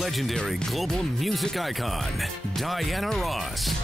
legendary global music icon, Diana Ross.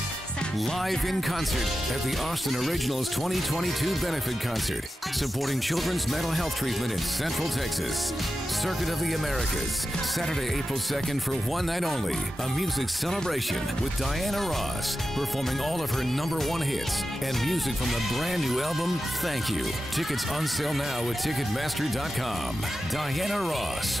Live in concert at the Austin Originals 2022 benefit concert, supporting children's mental health treatment in Central Texas. Circuit of the Americas, Saturday, April 2nd for one night only. A music celebration with Diana Ross, performing all of her number one hits and music from the brand new album, Thank You. Tickets on sale now at Ticketmaster.com. Diana Ross,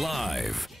live.